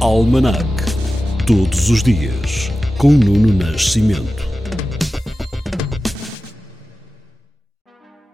Almanac. Todos os dias, com Nuno Nascimento.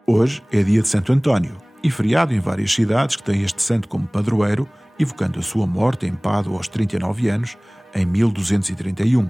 Hoje é dia de Santo António e feriado em várias cidades que têm este santo como padroeiro, evocando a sua morte em Pádua aos 39 anos, em 1231.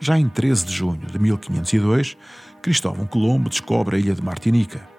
Já em 13 de junho de 1502, Cristóvão Colombo descobre a ilha de Martinica.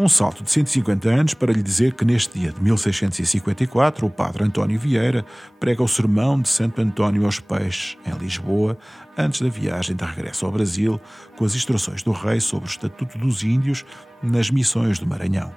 Um salto de 150 anos para lhe dizer que neste dia de 1654 o padre António Vieira prega o sermão de Santo António aos Peixes, em Lisboa, antes da viagem de regresso ao Brasil, com as instruções do rei sobre o Estatuto dos Índios nas missões do Maranhão.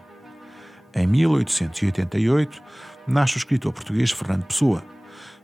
Em 1888, nasce o escritor português Fernando Pessoa,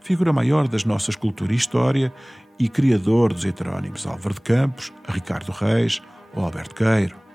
figura maior das nossas cultura e história e criador dos heterónimos Álvaro de Campos, Ricardo Reis ou Alberto Queiro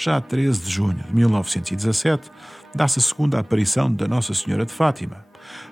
já a 13 de junho de 1917, dá-se a segunda aparição da Nossa Senhora de Fátima.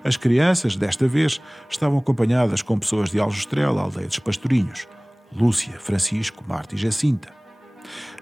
As crianças, desta vez, estavam acompanhadas com pessoas de Aljustrel, aldeia dos Pastorinhos, Lúcia, Francisco, Marta e Jacinta.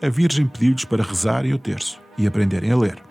A Virgem pediu-lhes para rezarem o terço e aprenderem a ler.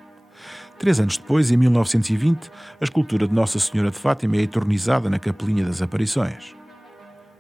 Três anos depois, em 1920, a escultura de Nossa Senhora de Fátima é eternizada na Capelinha das Aparições.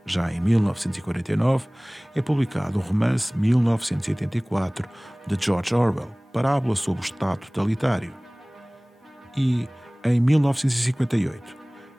Já em 1949 é publicado o romance 1984 de George Orwell, Parábola sobre o Estado Totalitário. E em 1958,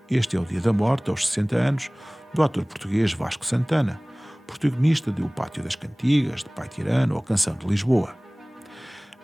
este é o dia da morte, aos 60 anos, do ator português Vasco Santana, protagonista de O Pátio das Cantigas, de Pai Tirano ou Canção de Lisboa.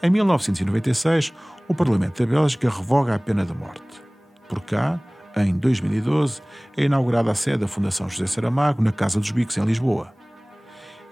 Em 1996, o Parlamento da Bélgica revoga a pena de morte. Por cá, em 2012, é inaugurada a sede da Fundação José Saramago na Casa dos Bicos, em Lisboa.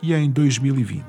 E em 2020,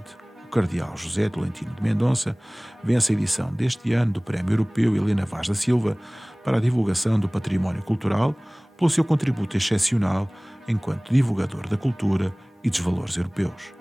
o Cardeal José Tolentino de Mendonça vence a edição deste ano do Prémio Europeu Helena Vaz da Silva para a divulgação do património cultural pelo seu contributo excepcional enquanto divulgador da cultura e dos valores europeus.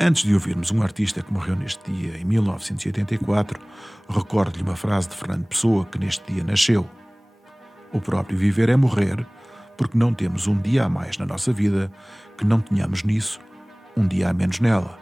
Antes de ouvirmos um artista que morreu neste dia em 1984, recordo-lhe uma frase de Fernando Pessoa que neste dia nasceu. O próprio viver é morrer, porque não temos um dia a mais na nossa vida que não tenhamos nisso um dia a menos nela.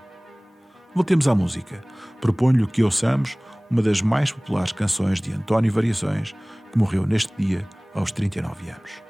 Voltemos à música. Proponho-lhe que ouçamos uma das mais populares canções de António Variações, que morreu neste dia aos 39 anos.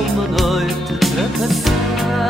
Uma noite para